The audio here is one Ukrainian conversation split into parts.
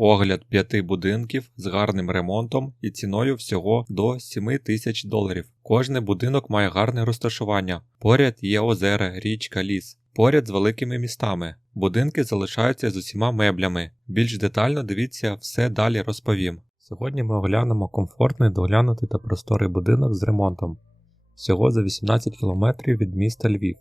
Огляд п'яти будинків з гарним ремонтом і ціною всього до 7 тисяч доларів. Кожний будинок має гарне розташування. Поряд є озера, річка, ліс. Поряд з великими містами. Будинки залишаються з усіма меблями. Більш детально дивіться все далі розповім. Сьогодні ми оглянемо комфортний, доглянутий та просторий будинок з ремонтом. Всього за 18 км від міста Львів.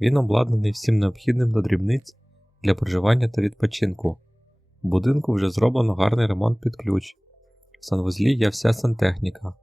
Він обладнаний всім необхідним до дрібниць для проживання та відпочинку. У будинку вже зроблено гарний ремонт під ключ. В санвузлі є вся сантехніка.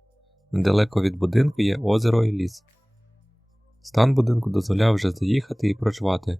Недалеко від будинку є озеро і ліс. Стан будинку дозволяє вже заїхати і проживати.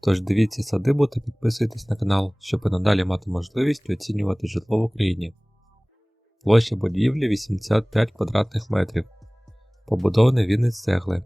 Тож дивіться садибу та підписуйтесь на канал, щоб і надалі мати можливість оцінювати житло в Україні. Площа будівлі 85 квадратних метрів. Побудований він із цегли.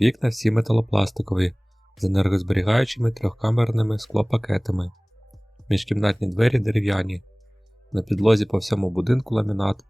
Вікна всі металопластикові з енергозберігаючими трьохкамерними склопакетами. Міжкімнатні двері дерев'яні. На підлозі по всьому будинку ламінат,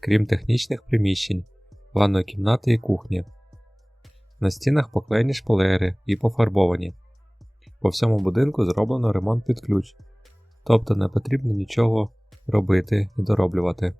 крім технічних приміщень, ванної кімнати і кухні. На стінах поклеєні шпалери і пофарбовані. По всьому будинку зроблено ремонт під ключ, тобто не потрібно нічого робити і дороблювати.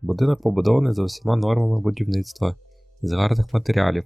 Будинок побудований за всіма нормами будівництва із гарних матеріалів,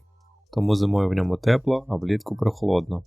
тому зимою в ньому тепло, а влітку прохолодно.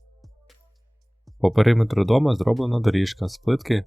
По периметру дома зроблена доріжка з плитки,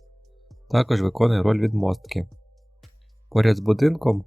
також виконує роль відмостки. Поряд з будинком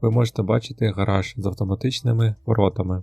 ви можете бачити гараж з автоматичними воротами.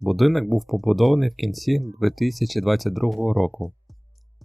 Будинок був побудований в кінці 2022 року.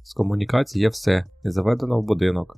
З комунікацій є все і заведено в будинок: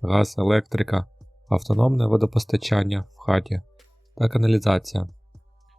газ, електрика, автономне водопостачання в хаті та каналізація.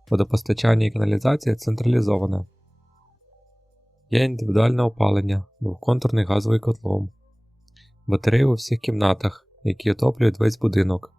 Водопостачання і каналізація централізоване. Є індивідуальне опалення, двоконтурний газовий котлом, батареї у всіх кімнатах, які отоплюють весь будинок,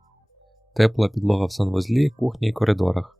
тепла підлога в санвузлі, кухні і коридорах.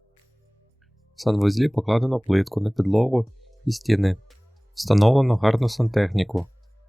В санвузлі покладено плитку на підлогу і стіни, встановлено гарну сантехніку,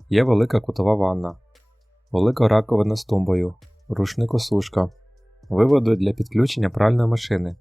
є велика кутова ванна, велика раковина з тумбою, рушник-осушка, виводи для підключення пральної машини.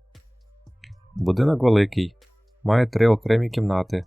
Будинок великий, має три окремі кімнати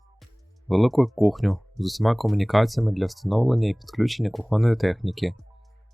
велику кухню з усіма комунікаціями для встановлення і підключення кухонної техніки,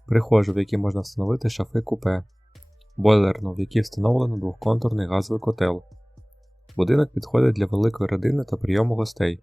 прихожу, в якій можна встановити шафи купе, бойлерну, в якій встановлено двохконтурний газовий котел. Будинок підходить для великої родини та прийому гостей.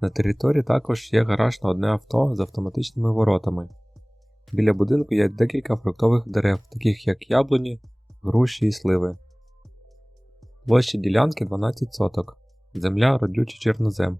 На території також є гараж на одне авто з автоматичними воротами. Біля будинку є декілька фруктових дерев, таких як яблуні, груші і сливи. Площа ділянки 12 соток. Земля родючий чорнозем.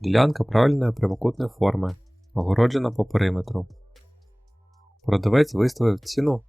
Ділянка правильної прямокутної форми, огороджена по периметру. Продавець виставив ціну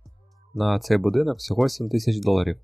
на цей будинок всього 7 тисяч доларів.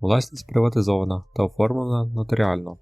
Власність приватизована та оформлена нотаріально.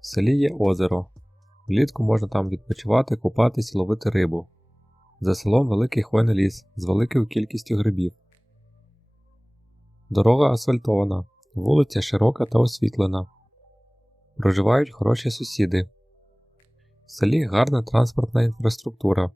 В селі є озеро. Влітку можна там відпочивати, купатись і ловити рибу. За селом великий хвойний ліс з великою кількістю грибів. Дорога асфальтована, вулиця широка та освітлена. Проживають хороші сусіди. В селі гарна транспортна інфраструктура.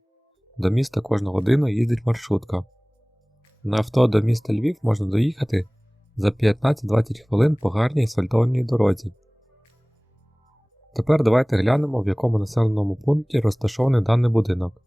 До міста кожну годину їздить маршрутка. На авто до міста Львів можна доїхати за 15-20 хвилин по гарній асфальтованій дорозі. Тепер давайте глянемо, в якому населеному пункті розташований даний будинок.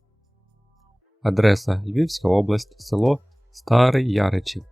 Адреса Львівська область, село Старий Яричів.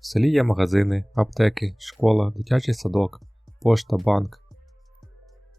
В селі є магазини, аптеки, школа, дитячий садок, пошта, банк.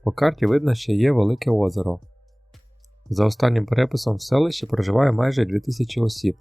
По карті видно, що є велике озеро. За останнім переписом в селищі проживає майже 2000 осіб.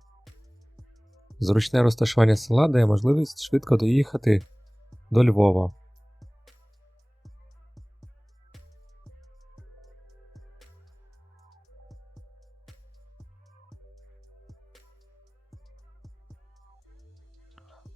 Зручне розташування села дає можливість швидко доїхати до Львова.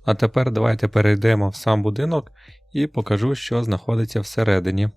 А тепер давайте перейдемо в сам будинок і покажу, що знаходиться всередині.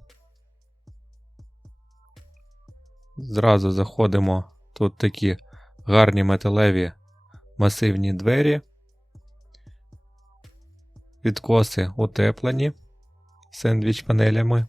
Зразу заходимо тут такі гарні металеві масивні двері, відкоси утеплені сендвіч панелями.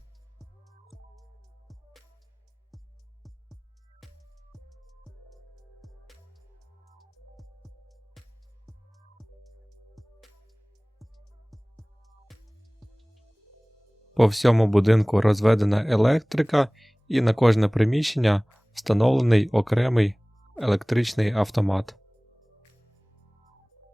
По всьому будинку розведена електрика, і на кожне приміщення Встановлений окремий електричний автомат.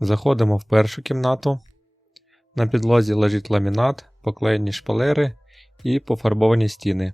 Заходимо в першу кімнату. На підлозі лежить ламінат, поклеєні шпалери і пофарбовані стіни.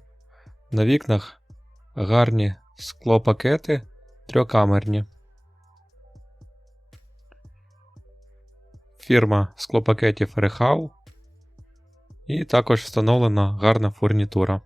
На вікнах гарні склопакети трьохкамерні. Фірма склопакетів Рехау. І також встановлена гарна фурнітура.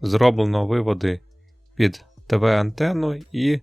Зроблено виводи під ТВ-антенну і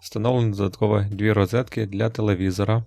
встановлено додатково дві розетки для телевізора.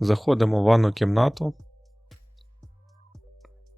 Заходимо в ванну кімнату.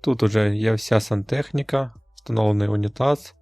Тут уже є вся сантехніка, встановлений унітаз.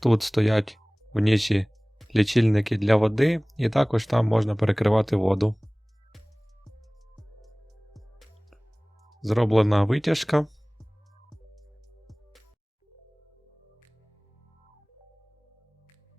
Тут стоять в ніші лічильники для води, і також там можна перекривати воду. Зроблена витяжка.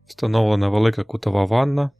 Встановлена велика кутова ванна.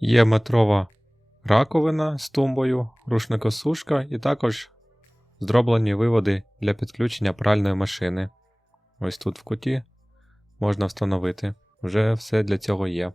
Є метрова раковина з тумбою, рушникосушка і також зроблені виводи для підключення пральної машини. Ось тут в куті можна встановити. Вже все для цього є.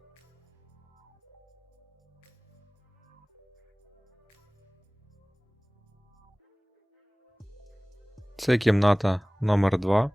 Це кімната номер 2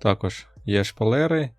Також є шпалери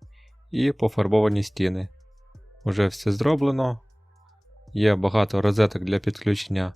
і пофарбовані стіни. Уже все зроблено. Є багато розеток для підключення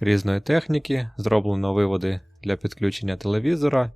різної техніки, зроблено виводи для підключення телевізора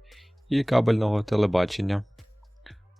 і кабельного телебачення.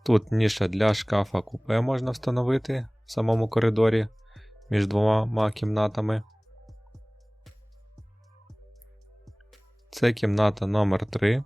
Тут ніша для шкафа купе можна встановити в самому коридорі між двома кімнатами. Це кімната номер 3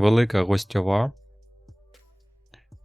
Велика гостьова.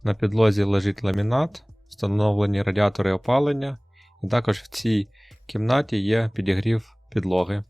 На підлозі лежить ламінат, встановлені радіатори опалення, і також в цій кімнаті є підігрів підлоги.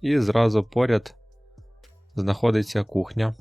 І зразу поряд знаходиться кухня.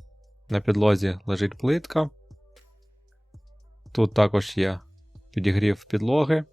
На підлозі лежить плитка. Тут також є підігрів підлоги,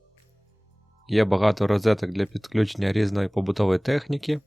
є багато розеток для підключення різної побутової техніки.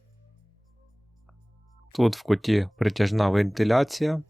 Тут в куті притяжна вентиляція.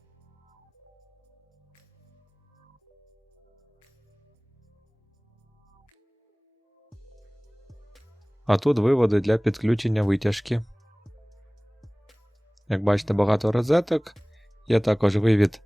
А тут виводи для підключення витяжки. Як бачите, багато розеток. Є також вивід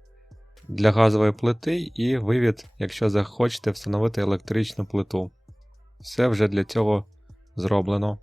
для газової плити і вивід, якщо захочете встановити електричну плиту. Все вже для цього зроблено.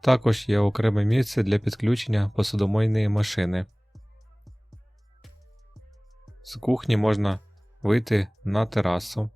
Також є окреме місце для підключення посудомойної машини. З кухні можна вийти на терасу.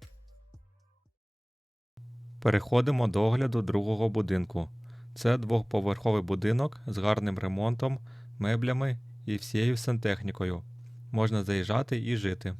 Переходимо до огляду другого будинку. Це двохповерховий будинок з гарним ремонтом, меблями і всією сантехнікою. Можна заїжджати і жити.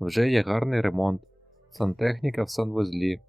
Вже є гарний ремонт, сантехніка в санвузлі,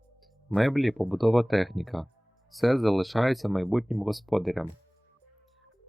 меблі побутова техніка. Все залишається майбутнім господарям.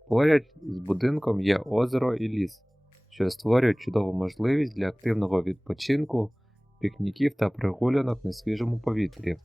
Поряд з будинком є озеро і ліс, що створюють чудову можливість для активного відпочинку, пікніків та прогулянок на свіжому повітрі.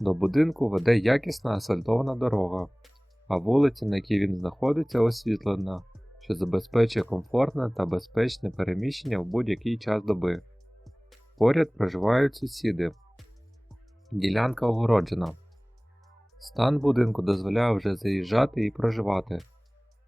До будинку веде якісна асфальтована дорога, а вулиця, на якій він знаходиться, освітлена, що забезпечує комфортне та безпечне переміщення в будь-який час доби. Поряд проживають сусіди. Ділянка огороджена. Стан будинку дозволяє вже заїжджати і проживати.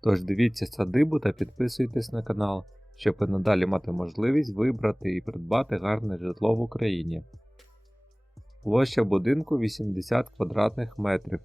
Тож дивіться садибу та підписуйтесь на канал, щоб і надалі мати можливість вибрати і придбати гарне житло в Україні. Площа будинку 80 квадратних метрів.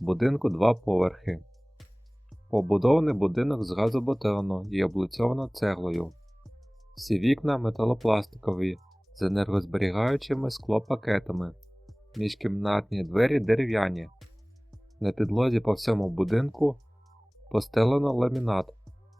Будинку 2 поверхи. Побудований будинок з газобетону і облицьовано цеглою. Всі вікна металопластикові з енергозберігаючими склопакетами. Міжкімнатні двері дерев'яні. На підлозі по всьому будинку постелено ламінат,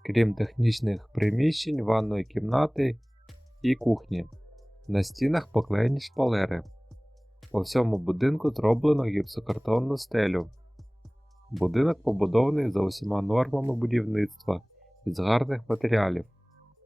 крім технічних приміщень, ванної кімнати і кухні. На стінах поклеєні шпалери. По всьому будинку зроблено гіпсокартонну стелю. Будинок побудований за усіма нормами будівництва із гарних матеріалів,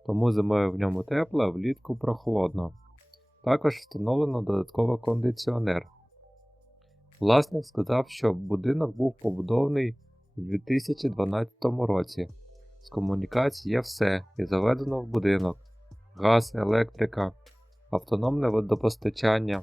тому зимою в ньому тепло, а влітку прохолодно. Також встановлено додатковий кондиціонер. Власник сказав, що будинок був побудований у 2012 році. З комунікацій є все і заведено в будинок: газ, електрика, автономне водопостачання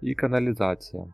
і каналізація.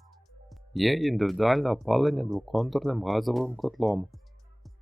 Є індивідуальне опалення двоконтурним газовим котлом,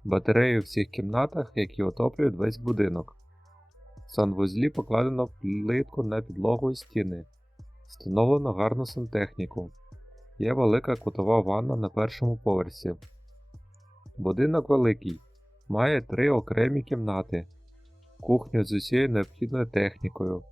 батареї у всіх кімнатах, які отоплюють весь будинок. В санвузлі покладено плитку на підлогу і стіни, встановлено гарну сантехніку. Є велика кутова ванна на першому поверсі. Будинок великий, має три окремі кімнати, кухню з усією необхідною технікою,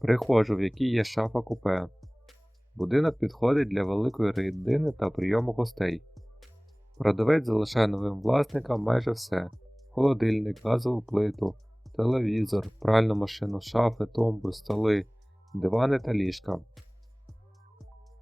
прихожу, в якій є шафа купе. Будинок підходить для великої родини та прийому гостей. Продавець залишає новим власникам майже все: холодильник, газову плиту, телевізор, пральну машину, шафи, тумби, столи, дивани та ліжка.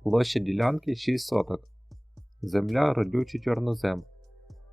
Площа ділянки 6 соток. Земля родючий чорнозем.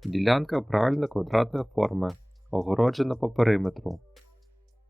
Ділянка правильно квадратної форми, огороджена по периметру.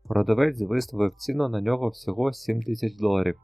Продавець виставив ціну на нього всього 7 тисяч доларів.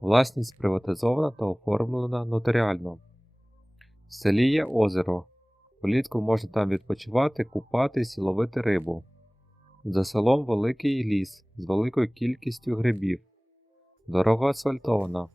Власність приватизована та оформлена нотаріально. В селі є озеро. Влітку можна там відпочивати, купатись і ловити рибу. За селом великий ліс з великою кількістю грибів. Дорога асфальтована,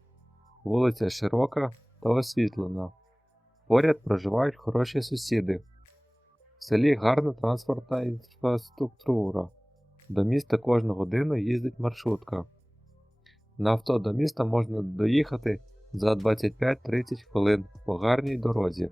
вулиця широка та освітлена. Поряд проживають хороші сусіди. В селі гарна транспортна інфраструктура. До міста кожну годину їздить маршрутка. На авто до міста можна доїхати за 25-30 хвилин по гарній дорозі.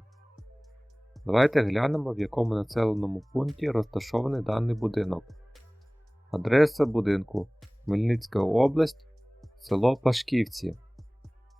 Давайте глянемо, в якому населеному пункті розташований даний будинок. Адреса будинку Хмельницька область, село Пашківці.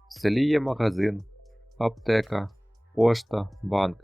В селі є магазин, аптека, пошта, банк.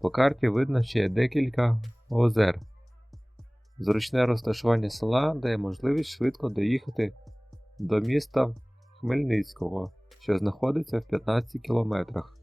По карті видно ще є декілька озер. Зручне розташування села дає можливість швидко доїхати до міста Хмельницького, що знаходиться в 15 кілометрах,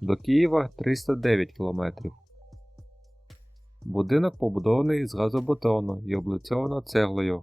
до Києва 309 км. Будинок побудований з газобетону і облицьовано цеглою,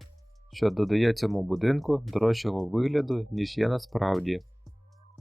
що додає цьому будинку дорожчого вигляду, ніж є насправді.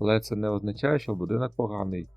Але це не означає, що будинок поганий.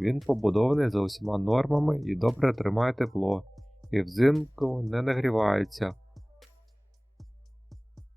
Він побудований за усіма нормами і добре тримає тепло, і взимку не нагрівається,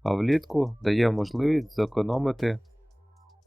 а влітку дає можливість зекономити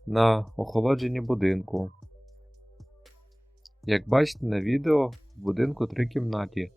на охолодженні будинку. Як бачите на відео, в будинку три кімнаті.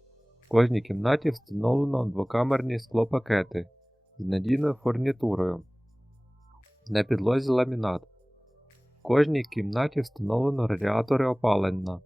В кожній кімнаті встановлено двокамерні склопакети з надійною фурнітурою. На підлозі ламінат. Кожній кімнаті встановлено радіатори опалення.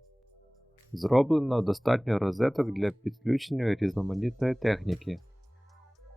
Зроблено достатньо розеток для підключення різноманітної техніки.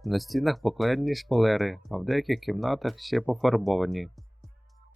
На стінах поклеєні шпалери, а в деяких кімнатах ще пофарбовані.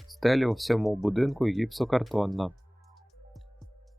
Стелі у всьому будинку гіпсокартонна.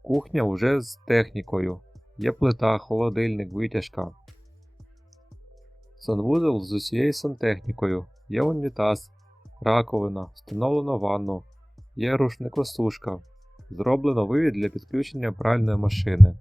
Кухня вже з технікою. Є плита, холодильник, витяжка. Санвузол з усією сантехнікою. Є унітаз, раковина, встановлено ванну, є рушникосушка. Зроблено вивід для підключення пральної машини.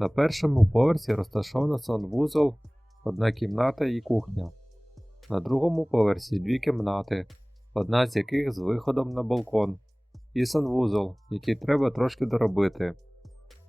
На першому поверсі розташовано санвузол одна кімната і кухня. На другому поверсі дві кімнати, одна з яких з виходом на балкон, і санвузол, який треба трошки доробити.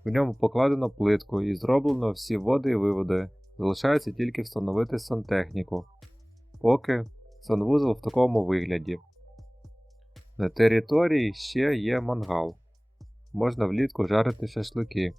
В ньому покладено плитку і зроблено всі води і виводи, залишається тільки встановити сантехніку. Поки санвузол в такому вигляді. На території ще є мангал. Можна влітку жарити шашлики.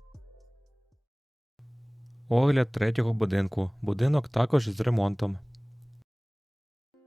Огляд третього будинку. Будинок також з ремонтом.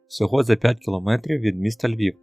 Всього за 5 кілометрів від міста Львів.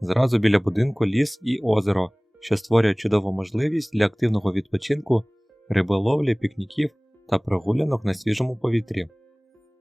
Зразу біля будинку ліс і озеро, що створює чудову можливість для активного відпочинку, риболовлі, пікніків та прогулянок на свіжому повітрі.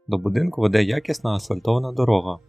До будинку веде якісна асфальтована дорога.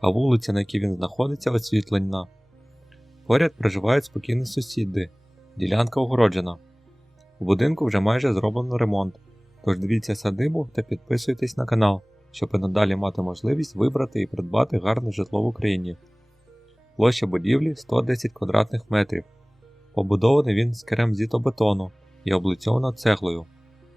А вулиця, на якій він знаходиться, освітлена. Поряд проживають спокійні сусіди, ділянка огороджена. У будинку вже майже зроблено ремонт, тож дивіться садибу та підписуйтесь на канал, щоб і надалі мати можливість вибрати і придбати гарне житло в Україні. Площа будівлі 110 квадратних метрів. Побудований він з керамзітобетону і облицьовано цеглою.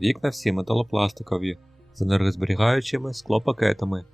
Вікна всі металопластикові, з енергозберігаючими склопакетами.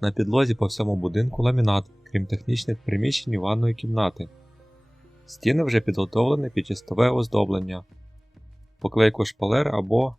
На підлозі по всьому будинку ламінат, крім технічних приміщень і ванної кімнати. Стіни вже підготовлені під чистове оздоблення, поклейку шпалер або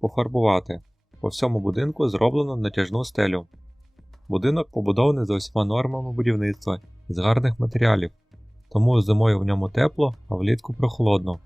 пофарбувати. По всьому будинку зроблено натяжну стелю. Будинок побудований за усіма нормами будівництва з гарних матеріалів, тому зимою в ньому тепло, а влітку прохолодно.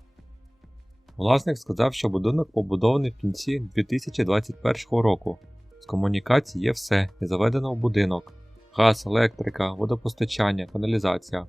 Власник сказав, що будинок побудований в кінці 2021 року. З комунікацій є все і заведено в будинок: газ, електрика, водопостачання, каналізація.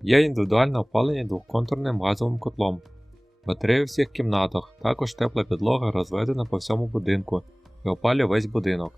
Є індивідуальне опалення двохконтурним газовим котлом. Батареї у всіх кімнатах, також тепла підлога розведена по всьому будинку і опалює весь будинок.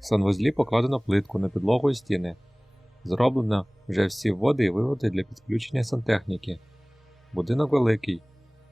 В санвузлі покладено плитку на підлогу і стіни. Зроблено вже всі вводи і виводи для підключення сантехніки. Будинок великий,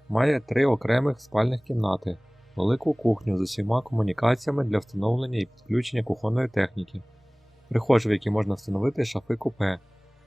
має три окремих спальних кімнати, велику кухню з усіма комунікаціями для встановлення і підключення кухонної техніки, прихожу, в якій можна встановити шафи купе,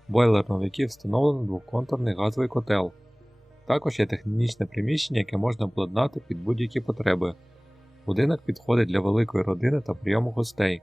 бойлерну, в якій встановлено двоконтурний газовий котел. Також є технічне приміщення, яке можна обладнати під будь-які потреби. Будинок підходить для великої родини та прийому гостей.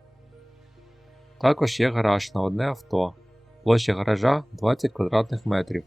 Також є гараж на одне авто. Площа гаража 20 квадратних метрів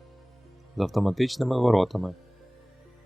з автоматичними воротами.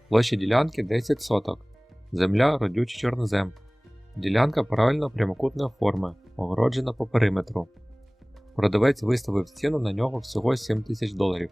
Площа ділянки 10 соток. Земля родючий чорнозем. Ділянка правильно прямокутної форми, огороджена по периметру. Продавець виставив ціну на нього всього 7 тисяч доларів.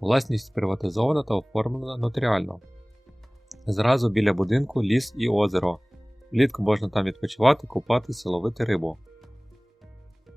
Власність приватизована та оформлена нотаріально. Зразу біля будинку ліс і озеро. Влітку можна там відпочивати, купатися, ловити рибу.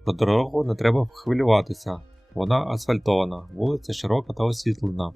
Про дорогу не треба хвилюватися, вона асфальтована, вулиця широка та освітлена.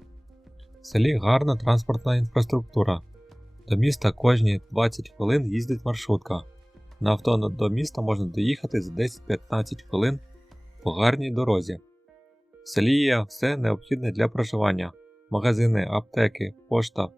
В селі гарна транспортна інфраструктура. До міста кожні 20 хвилин їздить маршрутка. На авто до міста можна доїхати за 10-15 хвилин по гарній дорозі. В селі є все необхідне для проживання: магазини, аптеки, пошта.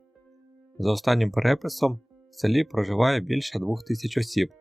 За останнім переписом в селі проживає більше 2000 осіб.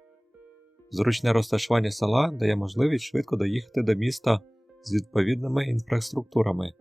Зручне розташування села дає можливість швидко доїхати до міста з відповідними інфраструктурами.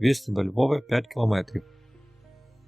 Відстань до Львова 5 км.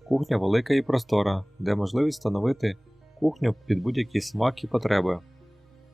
Кухня велика і простора, де можливість встановити кухню під будь-які смак і потреби.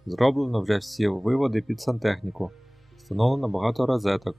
Зроблено вже всі виводи під сантехніку, встановлено багато розеток,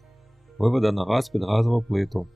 виведено газ під газову плиту.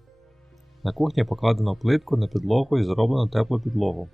На кухні покладено плитку на підлогу і зроблено теплу підлогу.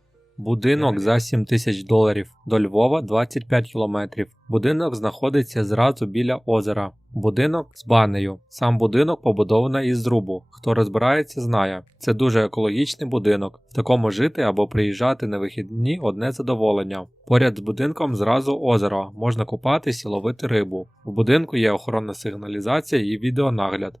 Будинок за 7 тисяч доларів до Львова 25 кілометрів. Будинок знаходиться зразу біля озера. Будинок з банею. Сам будинок побудований із зрубу. Хто розбирається, знає. Це дуже екологічний будинок. В такому жити або приїжджати на вихідні одне задоволення. Поряд з будинком зразу озеро, можна купатись і ловити рибу. В будинку є охоронна сигналізація і відеонагляд.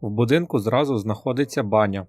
В будинку зразу знаходиться баня.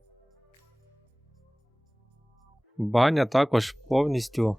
Баня також повністю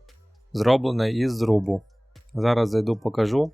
зроблена із зрубу. Зараз зайду покажу.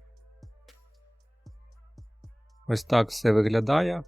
Ось так все виглядає.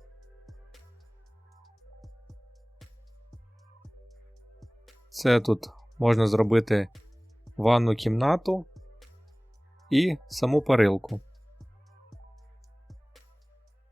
Це тут можна зробити ванну кімнату і саму парилку.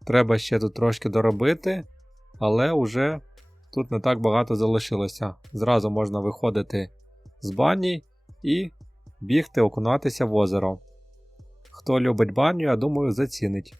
Треба ще тут трошки доробити, але вже Тут не так багато залишилося. Зразу можна виходити з бані і бігти, окунатися в озеро. Хто любить баню, я думаю, зацінить.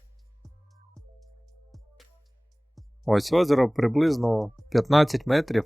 Ось озеро приблизно 15 метрів.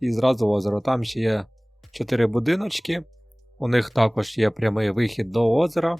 І зразу озеро. Там ще є 4 будиночки. У них також є прямий вихід до озера.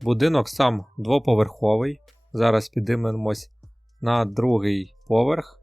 Будинок сам двоповерховий. Зараз підіймемось на другий поверх.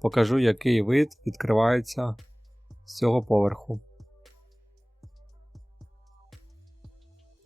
Покажу, який вид відкривається з цього поверху.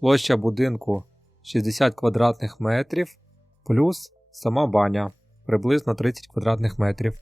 Площа будинку 60 квадратних метрів плюс сама баня приблизно 30 квадратних метрів.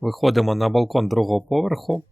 Виходимо на балкон другого поверху.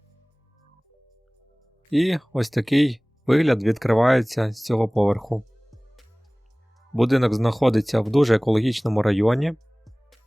І ось такий вигляд відкривається з цього поверху. Будинок знаходиться в дуже екологічному районі.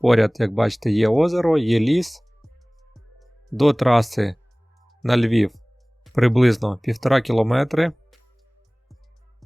Поряд, як бачите, є озеро, є ліс. До траси на Львів приблизно 1,5 кілометри.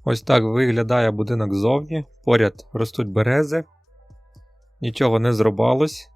Ось так виглядає будинок ззовні. Поряд ростуть берези. Нічого не зробалось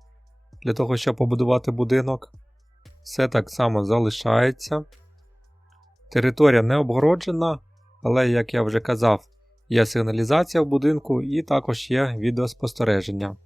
для того, щоб побудувати будинок. Все так само залишається. Територія не обгороджена, але, як я вже казав, є сигналізація в будинку і також є відеоспостереження.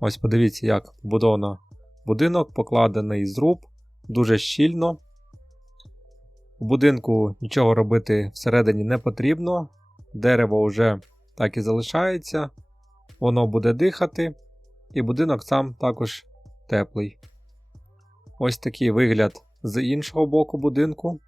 Ось подивіться, як побудовано будинок, покладений з руб, дуже щільно. У будинку нічого робити всередині не потрібно. Дерево вже так і залишається, воно буде дихати, і будинок сам також теплий. Ось такий вигляд з іншого боку будинку.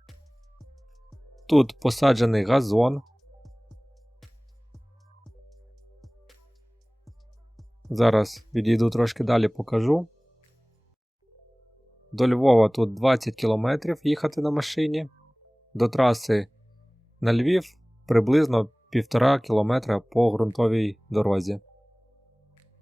Тут посаджений газон. Зараз відійду трошки далі покажу. До Львова тут 20 км їхати на машині. До траси на Львів приблизно 1,5 км по ґрунтовій дорозі.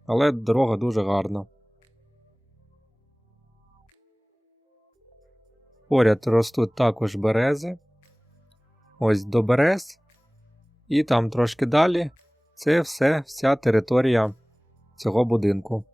Але дорога дуже гарна. Поряд ростуть також берези. Ось до берез. І там трошки далі це все вся територія цього будинку.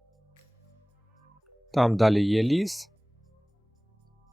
Там далі є ліс.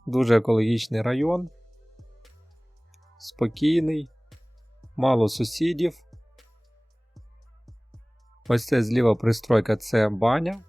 Дуже екологічний район. Спокійний, мало сусідів. Ось це зліва пристройка це баня,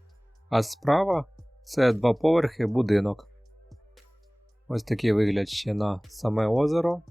а справа це два поверхи будинок. Ось такий вигляд ще на саме озеро.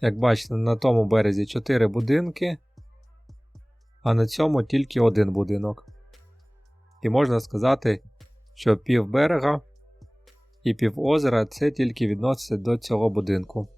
Як бачите, на тому березі 4 будинки, на цьому тільки один будинок. І можна сказати, що пів берега і пів озера це тільки відноситься до цього будинку.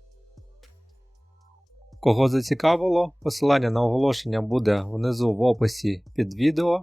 Кого зацікавило, посилання на оголошення буде внизу в описі під відео.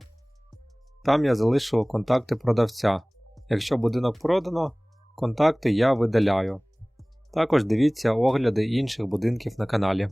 Там я залишу контакти продавця. Якщо будинок продано, контакти я видаляю. Також дивіться огляди інших будинків на каналі.